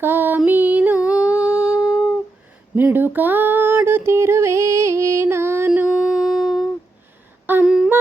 ಕಾಮೀನು? ಮಿಡುಕಾಡುತ್ತಿರುವೆ ನಾನು. ಅಮ್ಮ,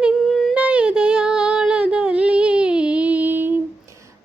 ನಿನ್ನ ಎದೆಯಾಳದಲ್ಲಿ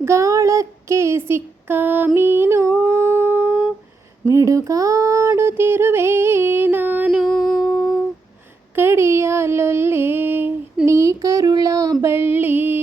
ಗಾಳಕ್ಕೆ ಸಿಕ್ಕ ಮೀನು. ಮಿಡುಕಾಡುತ್ತಿರುವೆ ನಾನು. ಕಡಿಯಲೊಲ್ಲೆ ನೀ ಕರುಳ ಬಳ್ಳಿ.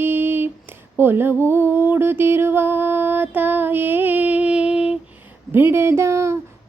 ಒಲವೂಡುತ್ತಿರುವ ತಾಯೇ ಬಿಡದ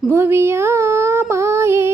ಭುವಿಯ ಮಾಯೇ.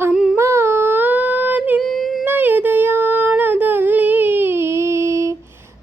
ಅಮ್ಮ, ನಿನ್ನ ಎದೆಯಾಳದಲ್ಲಿ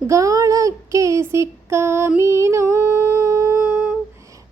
ಗಾಳಕ್ಕೆ ಸಿಕ್ಕ ಮೀನು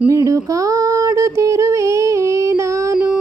ಮಿಡುಕಾಡುತ್ತಿರುವೆ ನಾನು.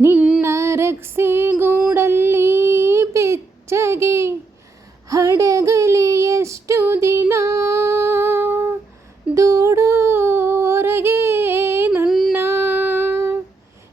ನಿನ್ನ ರಕ್ಷೆ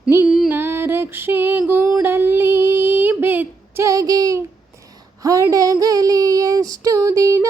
ನಿನ್ನ ರಕ್ಷೆಗೂಡಲ್ಲಿ ಬೆಚ್ಚಗೆ ಹಡಗಲಿ ಎಷ್ಟು ದಿನ?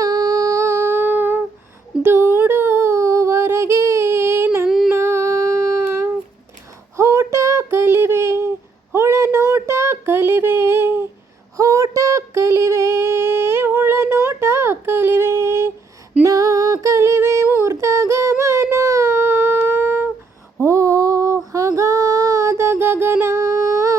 ದೂಡುವರೆಗೆ ನನ್ನ ಹೋಟ ಕಲಿವೆ ಹೊಳನೋಟ ಕಲಿವೆ.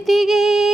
ನಿರ್ಭಾರ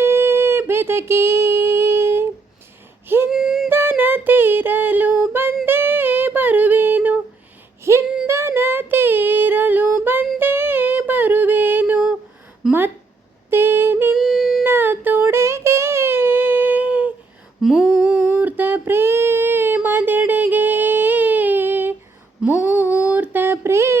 No te.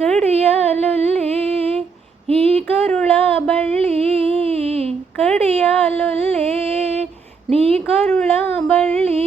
ಕಡಿಯಲೊಲ್ಲೆ ಈ ಕರುಳ ಬಳ್ಳಿ ಕಡಿಯಾಲೊಲ್ಲೆ ನೀ ಕರುಳ ಬಳ್ಳಿ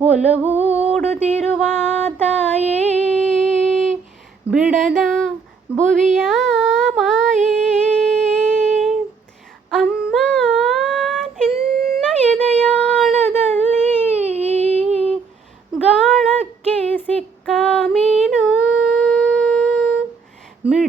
ಒಲವೂಡುತ್ತಿರುವ ತಾಯೇ ಬಿಡದ ಭುವಿಯ ಮಾಯೇ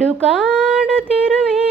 ಮಿಡುಕಾಡುತ್ತಿರುವೆ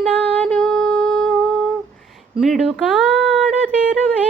ನಾನು. ಮಿಡುಕಾಡುತ್ತಿರುವೆ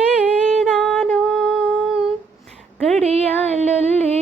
ನಾನು. ಕಡಿಯಲೊಲ್ಲೆ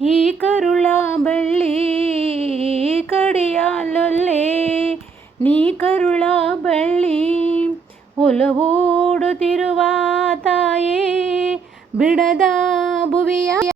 ಈ ಕರುಳ ಬಳ್ಳಿ, ಕಡಿಯಾಲೊಲ್ಲೆ ನೀ ಕರುಳ ಬಳ್ಳಿ. ಒಲವೋಡುತ್ತಿರುವ ತಾಯೇ, ಬಿಡದ ಭುವಿಯ